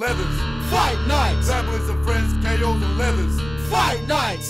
leathers. Fight night! Families and friends, KOs and leathers. Fight night!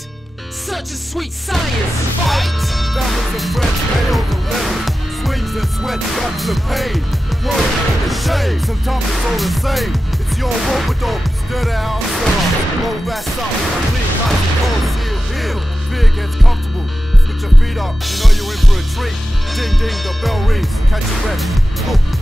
Such a sweet science! Fight! Families and friends, KOs and leathers. Swings and sweat, guts and pain. Worry and shame. Sometimes it's all the same. It's your rope-a-dope. Stir down, stir up. Roll that up. Bleed, cuts and cold, seal, heal. Fear gets comfortable. Put your feet up. You know you're in for a treat. Ding ding, the bell rings. Catch your breath. Look,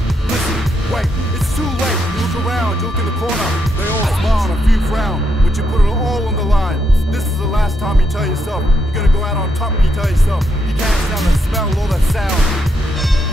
last time you tell yourself you're gonna go out on top. You tell yourself you can't stand the smell, all that sound.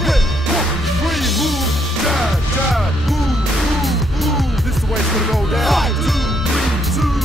Rip, hook, free, move, jab, jab, move, move, move. This is the way it's gonna go down. Fight. Two, three, two,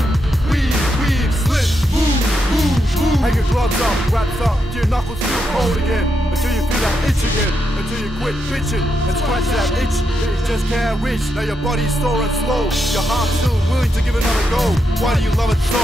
weave, weave, slip, move, move, move. Hang your gloves up, wraps up, your knuckles feel cold again. Until you feel that itch again. Until you quit bitching and scratch that itch that you just can't reach. Now your body's sore and slow. Your heart's still willing to give another go. Why do you love it so?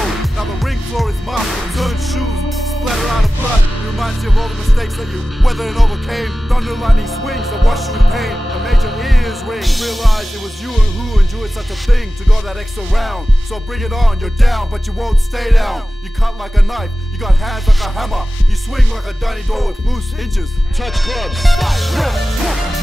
Mistakes that you weathered and overcame. Thunder lightning swings that wash you in pain. A major ears ring. Realize it was you and who enjoyed such a thing to go that extra round. So bring it on, you're down, but you won't stay down. You cut like a knife, you got hands like a hammer. You swing like a dining door with loose hinges. Touch gloves.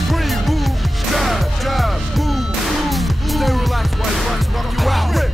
Free, move, jab, jab, move, move. Stay relaxed while you watch knock you out. Rip,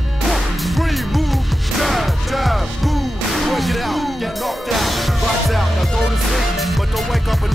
free, move, jab, jab, move, work it out, get knocked out,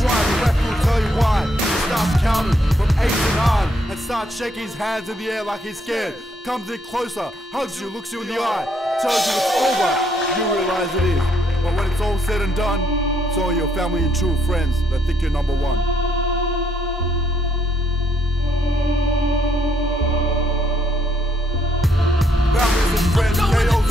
try. The ref will tell you why. Starts counting from eight to nine and starts shaking his hands in the air like he's scared. Comes in closer, hugs you, looks you in the eye, tells you it's over. You realize it is. But when it's all said and done, it's all your family and true friends that think you're number one.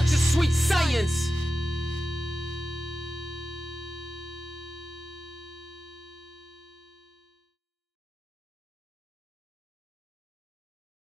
Such a sweet science!